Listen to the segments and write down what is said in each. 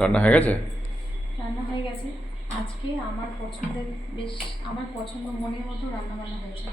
রান্না হয়ে গেছে? রান্না হয়ে গেছে। আজকে আমার পছন্দের বেশ আমার পছন্দ মনের মতো রান্না বান্না হয়েছে।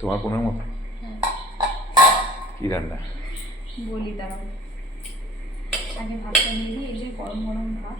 তোমার পনেরো মতো? হ্যাঁ। কি রান্না? বলি দাঁড়াও। আগে ভাতটা নিয়ে দিই এই যে গরম গরম ভাত।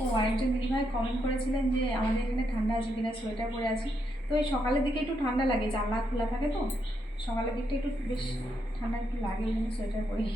ও আরেকজন দিদিভাই কমেন্ট করেছিলেন যে আমাদের এখানে ঠান্ডা আছে কিনা? সোয়েটার পরে আছি। তো এই সকালের দিকে একটু ঠান্ডা লাগে জানলা খোলা থাকে তো? সকালের দিকটা একটু বেশ ঠান্ডা একটু লাগে সোয়েটার পরি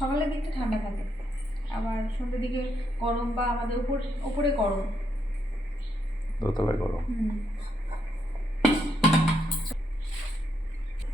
সকালের দিকটা ঠান্ডা থাকে। আবার সন্ধ্যের দিকে গরম বা আমাদের উপর উপরে গরম। দোতলায় গরম।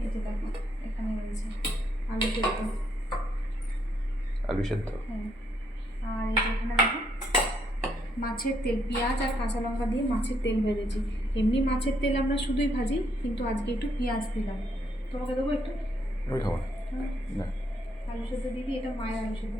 এই যে দেখো এখানে রয়েছে আলু সেদ্ধ। আলু সেদ্ধ? হ্যাঁ। আর এই যে এখানে দেখো মাছের তেল পেঁয়াজ আর কাঁচা লঙ্কা দিয়ে মাছের তেল ভেজেছি। এমনি মাছের তেল আমরা শুধুই ভাজি কিন্তু আজকে একটু পেঁয়াজ দিলাম। তোমাকে দেবো একটু? আমি খাব হ্যাঁ, না। আলু সেদ্ধ দিদি এটা মায়ের আলু সেদ্ধ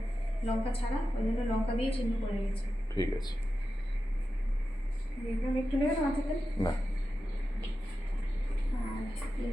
লঙ্কা ছাড়া ওই জন্য লঙ্কা দিয়ে চিহ্ন করে রেখেছি। ঠিক আছে। দেখলাম একটু নেবে না মাছের তেল? না।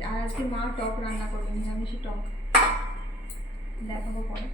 আর আজকে মা টক রান্না করবে নিরামিষই টক। দেখাবো পরে।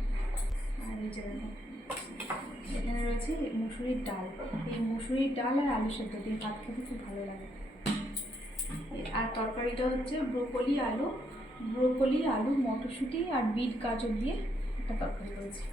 আর এই যে এখানে রয়েছে মুসুরির ডাল। এই মুসুরির ডাল আর আলু সেদ্ধ দিয়ে ভাত খেতে খুব ভালো লাগে। আর তরকারিটা হচ্ছে ব্রোকলি আলু ব্রোকলি আলু মটরশুঁটি আর বিট গাজর দিয়ে একটা তরকারি রয়েছে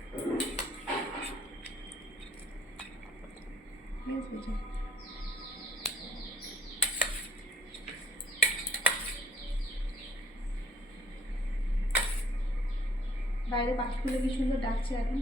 বাইরে পাখিগুলো কি সুন্দর ডাকছে এখন?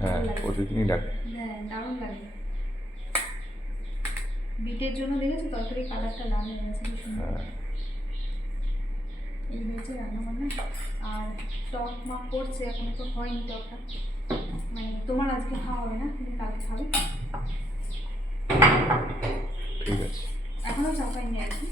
হ্যাঁ প্রতিদিনই ডাকে। হ্যাঁ দারুণ লাগে। বিটের জন্য দেখেছ তরকারি কালারটা লাল হয়ে গেছে হ্যাঁ। এই হয়েছে রান্না বান্না। আর টক মা করছে এখনও তো হয়নি টকটা মানে তোমার আজকে খাওয়া হবে না তুমি কালকে খাবে। ঠিক আছে। এখনও চাপাইনি আর কি।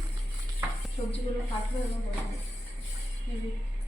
সবজিগুলো কাটবো এবং বলব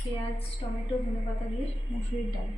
পেঁয়াজ টমেটো ধনে পাতা দিয়ে মুসুরির ডাল।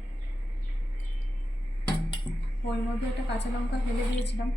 ওর মধ্যে একটা কাঁচা লঙ্কা ফেলে দিয়েছিলাম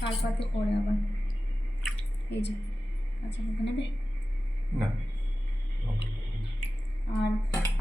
কাল পাতে পরে আবার। এই যে কাঁচা লঙ্কা নেবে? না। আর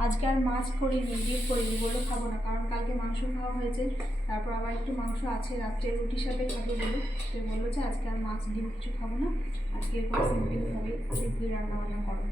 আজকে আর মাছ করিনি ডিম করিনি বলে খাব না। কারণ কালকে মাংস খাওয়া হয়েছে তারপর আবার একটু মাংস আছে। রাত্রে রুটির সাথে খাব বলে। তো বলল যে আজকে আর মাছ ডিম কিছু খাব না। আজকে এরকম সিম্পলভাবে সিম্পলি রান্না বান্না করো।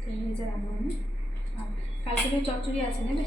তো এই হয়েছে রান্না বান্না আর কালকে তো চচ্চড়ি আছে নেবে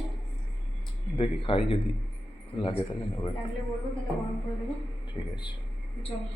দেখি খাই যদি লাগে তাহলে নেবে। লাগলে বলব তাহলে গরম করে দেবো। ঠিক আছে। চলো।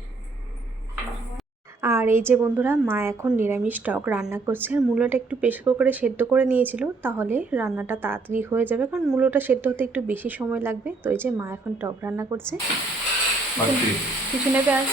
আর এই যে বন্ধুরা মা এখন নিরামিষ টক রান্না করছে। আর মূলোটা একটু প্রেশার কুকারে সেদ্ধ করে নিয়েছিল তাহলে রান্নাটা তাড়াতাড়ি হয়ে যাবে। কারণ মূলোটা সেদ্ধ হতে একটু বেশি সময় লাগবে। তো এই যে মা এখন টক রান্না করছে। কিছু নেবে আর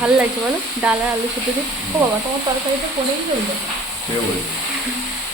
ভালো লাগছে বলো? ডাল আর আলু সেদ্ধ দিয়ে ও বাবা তোমার তরকারিটা কোনেই চলবে।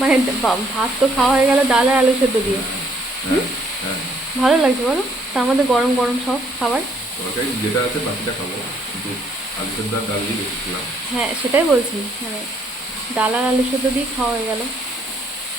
মানে ভাত তো খাওয়া হয়ে গেল ডাল আর আলু সেদ্ধ দিয়ে। হ্যাঁ হ্যাঁ। ভালো লাগছে বলো? তার মধ্যে গরম গরম সব খাবার। তরকারি যেটা আছে বাকিটা খাব। কিন্তু আলু সেদ্ধ আর ডাল দিয়ে বেশি খেলাম। হ্যাঁ সেটাই বলছি। মানে ডাল আর আলু সেদ্ধ দিয়ে খাওয়া হয়ে গেল।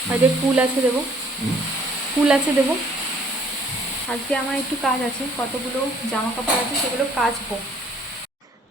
আর যে ফুল আছে দেবো? ফুল আছে দেবো। আজকে আমার একটু কাজ আছে। কতগুলো জামা কাপড় আছে সেগুলো কাচবো।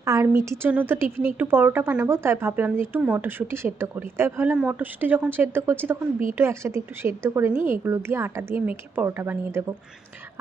আর মিঠির জন্য তো টিফিনে একটু পরোটা বানাবো, তাই ভাবলাম যে একটু মটরশুঁটি সেদ্ধ করি। তাই ভাবলাম মটরশুঁটি যখন সেদ্ধ করছি তখন বিটও একসাথে একটু সেদ্ধ করে নিই, এগুলো দিয়ে আটা দিয়ে মেখে পরোটা বানিয়ে দেবো।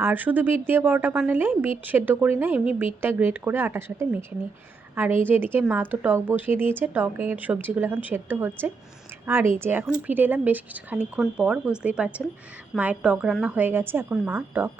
আর শুধু বিট দিয়ে পরোটা বানালে বিট সেদ্ধ করি না, এমনি বিটটা গ্রেট করে আটার সাথে মেখে নিই। আর এই যে এদিকে মা তো টক বসিয়ে দিয়েছে, টকের সবজিগুলো এখন সেদ্ধ হচ্ছে। আর এই যে এখন ফিরে এলাম বেশ কিছু খানিকক্ষণ পর, বুঝতেই পারছেন, মায়ের টক রান্না হয়ে গেছে, এখন মা টক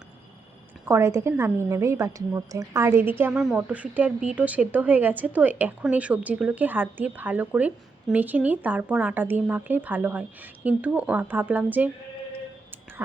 কড়াই থেকে নামিয়ে নেবে এই বাটির মধ্যে। আর এদিকে আমার মটরশুঁটি আর বিটও সেদ্ধ হয়ে গেছে, তো এখন এই সবজিগুলোকে হাত দিয়ে ভালো করে মেখে নিই তারপর আটা দিয়ে মাখলেই ভালো হয়। কিন্তু ভাবলাম যে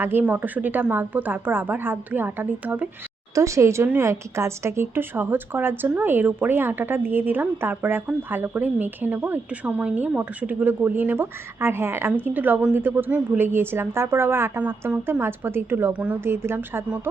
আগে মটরশুঁটিটা মাখবো, তারপর আবার হাত ধুয়ে আটা দিতে হবে। তো সেই জন্যই আর কি কাজটাকে একটু সহজ করার জন্য এর উপরেই আটাটা দিয়ে দিলাম। তারপর এখন ভালো করে মেখে নেব, একটু সময় নিয়ে মটরশুঁটিগুলো গলিয়ে নেব। আর হ্যাঁ আমি কিন্তু লবণ দিতে প্রথমে ভুলে গিয়েছিলাম। তারপর আবার আটা মাখতে মাখতে মাঝপথে একটু লবণও দিয়ে দিলাম স্বাদ মতো।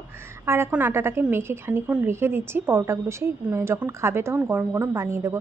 আর এখন আটাটাকে মেখে খানিক্ষণ রেখে দিচ্ছি। পরোটাগুলো সেই যখন খাবে তখন গরম গরম বানিয়ে দেবো।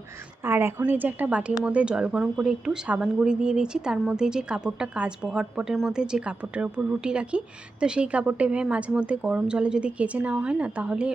আর এখন এই যে একটা বাটির মধ্যে জল গরম করে একটু সাবান গুঁড়ি দিয়ে দিয়েছি তার মধ্যে যে কাপড়টা কাচবো, হটপটের মধ্যে যে কাপড়টার উপর রুটি রাখি, তো সেই কাপড়টা এভাবে মাঝে মধ্যে গরম জলে যদি কেচে নেওয়া হয় না তাহলে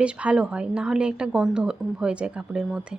বেশ ভালো হয়। না হলে একটা গন্ধ হয়ে যায় কাপড়ের মধ্যে।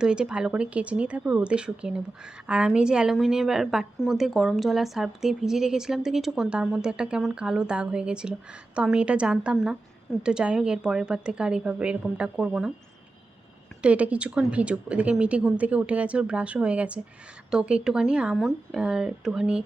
তো এই যে ভালো করে কেচে নিয়ে তারপর রোদে শুকিয়ে নেব। আর আমি এই যে অ্যালুমিনিয়াম বাটির মধ্যে গরম জল আর সার্ফ দিয়ে ভিজিয়ে রেখেছিলাম তো কিছুক্ষণ, তার মধ্যে একটা কেমন কালো দাগ হয়ে গেছিল। তো আমি এটা জানতাম না। তো যাই হোক, এর পরের বার থেকে আর এভাবে এরকমটা করব না। তো এটা কিছুক্ষণ ভিজুক। ওদিকে মিটি ঘুম থেকে উঠে গেছে ওর ব্রাশও হয়ে গেছে। তো ওকে একটুখানি আমন একটুখানি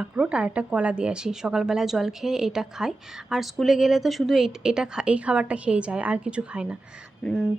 আখরোট আর একটা কলা দিয়ে আসি। সকালবেলা জল খেয়ে এটা খায় আর স্কুলে গেলে তো শুধু এই এটা খা- এই খাবারটা খেয়ে যায় আর কিছু খায় না।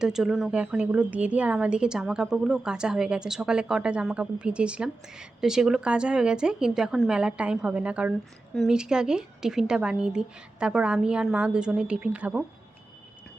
তো চলুন ওকে এখন এগুলো দিয়ে দিই। আর আমার দিকে জামা কাপড়গুলো কাঁচা হয়ে গেছে। সকালে কটা জামা কাপড় ভিজিয়েছিলাম তো সেগুলো কাঁচা হয়ে গেছে কিন্তু এখন মেলার টাইম হবে না। কারণ মিঠকে আগে টিফিনটা বানিয়ে দিই। তারপর আমি আর মা দুজনে টিফিন খাব।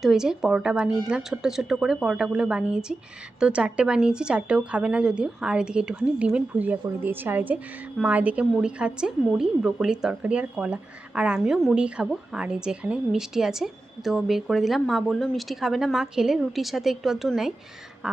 তো এই যে পরোটা বানিয়ে দিলাম, ছোট্ট ছোট্ট করে পরোটাগুলো বানিয়েছি। তো চারটে বানিয়েছি, চারটেও খাবে না যদিও। আর এদিকে একটুখানি ডিমের ভুজিয়া করে দিয়েছি। আর এই যে মা এদিকে মুড়ি খাচ্ছে, মুড়ি, ব্রোকলির তরকারি আর কলা। আর আমিও মুড়ি খাব। আর এই যে এখানে মিষ্টি আছে, তো বের করে দিলাম। মা বলল, মিষ্টি খাবে না। মা খেলে, রুটির সাথে একটু আধটু নেয়।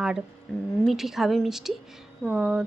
আর মিঠি খাবে মিষ্টি।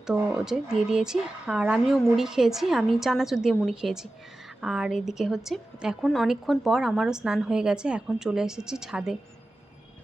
তো যে দিয়ে দিয়েছি। আর আমিও মুড়ি খেয়েছি, আমি চানাচুর দিয়ে মুড়ি খেয়েছি। আর এদিকে হচ্ছে, এখন অনেকক্ষণ পর আমারও স্নান হয়ে গেছে, এখন চলে এসেছি ছাদে।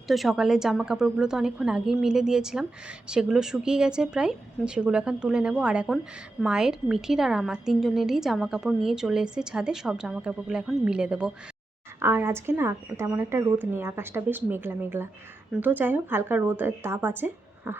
তো সকালের জামা কাপড়গুলো তো অনেকক্ষণ আগেই মিলে দিয়েছিলাম, সেগুলো শুকিয়ে গেছে প্রায়, সেগুলো এখন তুলে নেব। আর এখন মায়ের, মিঠির আর আমার তিনজনেরই জামা কাপড় নিয়ে চলে এসেছি ছাদে, সব জামা কাপড়গুলো এখন মিলে দেবো। আর আজকে না তেমন একটা রোদ নেই, আকাশটা বেশ মেঘলা মেঘলা। তো যাই হোক, হালকা রোদ তাপ আছে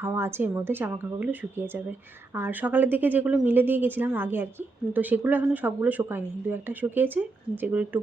হাওয়া আছে, এর মধ্যে জামা কাপড়গুলো শুকিয়ে যাবে। আর সকালের দিকে যেগুলো মিলে দিয়ে গেছিলাম আগে আর কি তো সেগুলো এখনও সবগুলো শুকায়নি। দু একটা শুকিয়েছে, যেগুলো একটু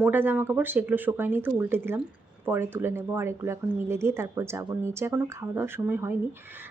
মোটা জামা কাপড় সেগুলো শুকায়নি তো উল্টে দিলাম, পরে তুলে নেব। আর এগুলো এখন মিলে দিয়ে তারপর যাব। নিচে এখনও খাওয়া দাওয়ার সময় হয়নি,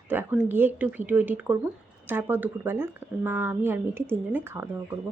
তো এখন গিয়ে একটু ভিডিও এডিট করব। তারপর দুপুরবেলা মা, আমি আর মিঠি তিনজনে খাওয়া দাওয়া করব।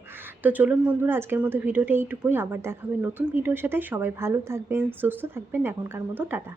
তো চলুন বন্ধুরা, আজকের মতো ভিডিওটা এইটুকুই। আবার দেখাবে নতুন ভিডিওর সাথে। সবাই ভালো থাকবেন, সুস্থ থাকবেন। এখনকার মতো টাটা।